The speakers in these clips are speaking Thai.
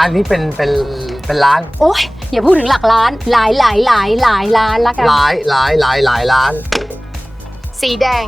อันนี้เป็นเป็นเป็นล้านโอ้ยอย่าพูดถึงหลักล้าน หลายหลายหลายหลายล้านละกัน หลายหลายหลายหลายล้าน สีแดง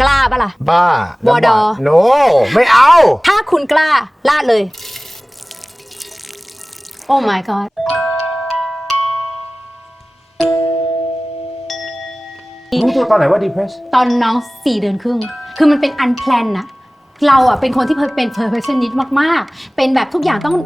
กล้าปะล่ะ บ้าวอดอ โน ไม่เอา ถ้าคุณกล้าลาดเลย โอ้ my god รู้ตัวตอนไหนว่า depressed ตอนน้องสี่เดือนครึ่ง คือมันเป็นอันแพลนนะ เราอะเป็นคนที่เป็น perfectionist มาก ๆ เป็นแบบทุกอย่างต้อง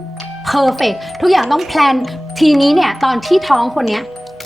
perfect ทุกอย่างต้องแพลนทีนี้เนี่ยตอนที่ท้องคนเนี้ย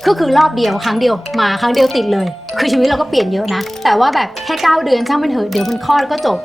ก็คือรอบเดียวครั้งเดียวมาครั้งเดียวติดเลย คือชีวิตเราก็เปลี่ยนเยอะนะ แต่ว่าแบบแค่ 9 เดือนช่างมันเถอะเดี๋ยวมันคลอดก็จบ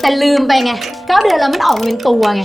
แต่ลืมไปไง 9 เดือนแล้วมันออกเป็นตัวไง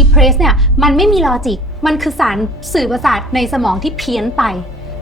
การ depress เนี่ยมันไม่มีลอจิก มันคือสารสื่อประสาทในสมองที่เพี้ยนไป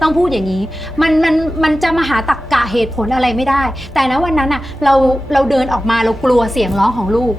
ต้องพูดอย่างนี้ มันมันมันจะมาหาตักกะเหตุผลอะไรไม่ได้ แต่ณวันนั้นอะเราเราเดินออกมาเรากลัวเสียงร้องของลูก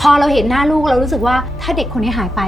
พอเราเห็นหน้าลูกเรารู้สึกว่าถ้าเด็กคนนี้หายไป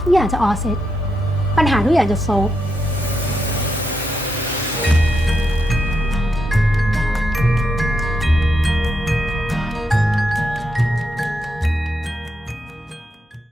ทุกอย่างจะออเซตปัญหาทุกอย่างจะโซฟ